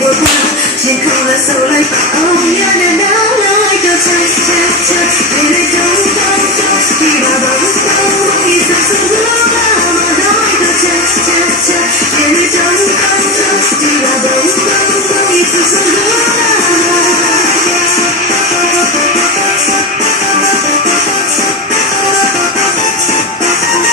ကိုပြန်ရင်ခုလည်းဆိုလိုက် Oh yeah, now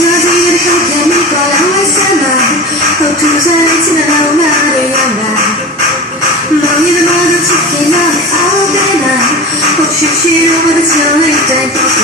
무서워지는 함께 믿고 나와 있어만 어두운 지나 나온 말을 양가 너희는 모두 지키 너의 아우데나 혹시 싫어하는 저의 땡겨봐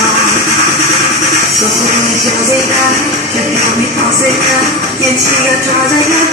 소풍이 켜질까 별명이 퍼질까 예치가 좋아져야